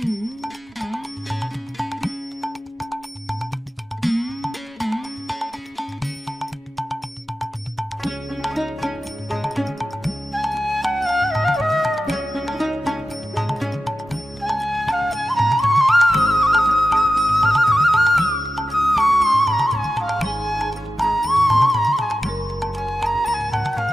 গ্রাম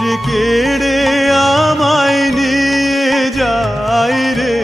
যে কেড়ে আমায় নিয়ে যায় রে।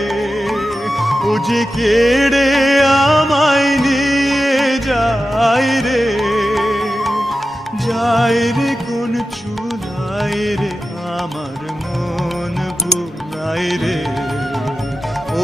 ও যে কেড়ে আমায় নিয়ে যায় রে। যায় রে কোন চুলাই রে, আমার মন ভুলাই রে।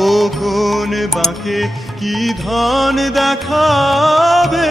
ও কোন বাঁকে কি ধন দেখাবে?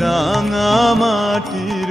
ranga mati